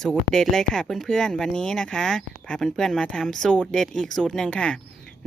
สูตรเด็ดเลยค่ะเพื่อนๆวันนี้นะคะพาเพื่อนๆมาทำสูตรเด็ดอีกสูตรหนึ่งค่ะ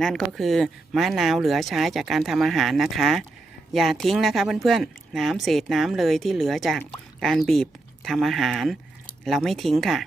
นั่นก็คือมะนาวเหลือใช้จากการทำอาหารนะคะ อย่าทิ้งนะคะเพื่อนๆน้ำเศษน้ำเลยที่เหลือจากการบีบทำอาหาร เราไม่ทิ้งค่ะ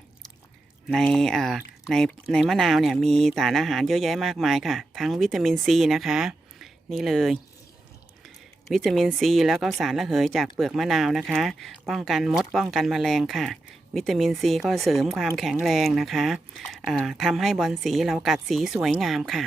ในเอ่อในในมะนาวเนี่ยมีสารอาหารเยอะแยะมากมายค่ะ ทั้งวิตามินซีนะคะ นี่เลย วิตามินซีแล้วก็สารระเหยจากเปลือกมะนาวนะคะ ป้องกันมดป้องกันแมลงค่ะ วิตามินซีก็เสริมความแข็งแรงนะคะเอ่อทำให้บอลสีเรากัดสีสวยงามค่ะ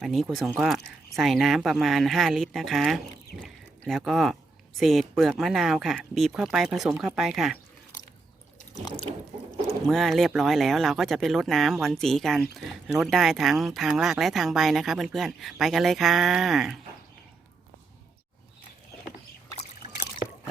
วันนี้ครูสงก็ใส่น้ำประมาณ 5 ลิตรนะคะ แล้วก็เศษเปลือกมะนาวค่ะ บีบเข้าไปผสมเข้าไปค่ะ เมื่อเรียบร้อยแล้วเราก็จะไปลดน้ำบอลสีกันลดได้ทั้งทางรากและทางใบนะคะเพื่อนๆไปกันเลยค่ะ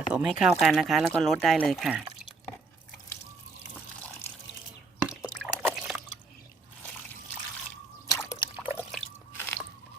สมให้เข้ากันนะคะ แล้วก็ลดได้เลยค่ะ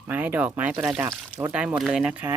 ไม้ดอกไม้ประดับลดได้หมดเลยนะคะ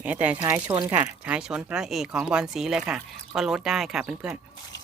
แม้แต่ชายชนค่ะชายชนพระเอกของบอลสีเลยค่ะ ก็ลดได้ค่ะเพื่อนๆ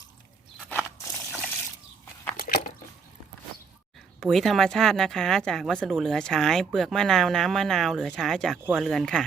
ปุ๋ยธรรมชาตินะคะ จากวัสดุเหลือใช้ เปลือกมะนาวน้ำมะนาวเหลือใช้จากครัวเรือนค่ะ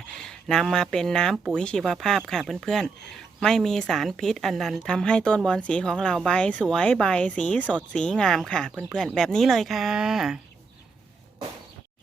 นำมาเป็นน้ำปุ๋ยชีวภาพค่ะเพื่อนๆ ไม่มีสารพิษอันนั้นทำให้ต้นบอนสีของเราใบสวยใบสีสดสีงามค่ะ เพื่อนๆ แบบนี้เลยค่ะ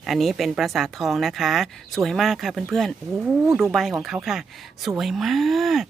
อันนี้เป็นปราสาททองนะคะ สวยมากค่ะเพื่อนๆโอ้ดูใบของเขาค่ะ สวยมาก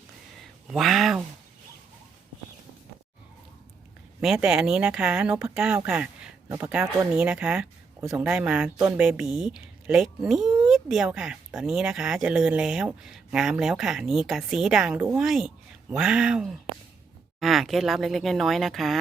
ว้าว แม้แต่อันนี้นะคะนพเก้าค่ะ นพเก้าต้นนี้นะคะคุณส่งได้มาต้นเบบีเล็กนิดเดียวค่ะ ตอนนี้นะคะจเจริญแล้ว งามแล้วค่ะ นี่กัดสีด่างด้วย ว้าวอ่าเคล็ดลับเล็กๆน้อยๆนะคะ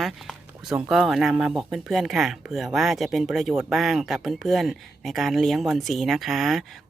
คุณส่งก็นำมาบอกเพื่อนๆค่ะ เผื่อว่าจะเป็นประโยชน์บ้างกับเพื่อนๆ ในการเลี้ยงบอลสีนะคะ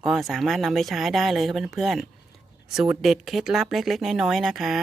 ก็สามารถนำไปใช้ได้เลยค่ะเพื่อนๆสูตรเด็ดเคล็ดลับเล็ก ๆ น้อยๆนะคะ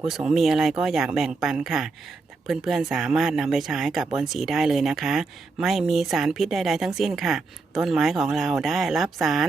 ครูสงมีอะไรก็อยากแบ่งปันค่ะ เพื่อนๆสามารถนำไปใช้กับบอลสีได้เลยนะคะ ไม่มีสารพิษใดๆทั้งสิ้นค่ะ ต้นไม้ของเราได้รับสาร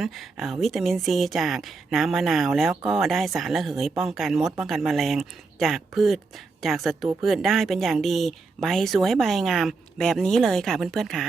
วิตามินซีจากน้ำมะนาวแล้วก็ได้สารระเหยป้องกันมดป้องกันแมลงจากพืช จากศัตรูพืชได้เป็นอย่างดี ใบสวยใบงาม แบบนี้เลยค่ะเพื่อนๆค่ะ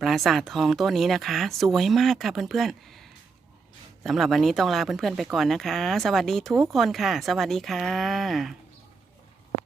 ปราสาททองต้นนี้นะคะ สวยมากค่ะเพื่อนๆสำหรับวันนี้ต้องลาเพื่อนๆไปก่อนนะคะ สวัสดีทุกคนค่ะ สวัสดีค่ะ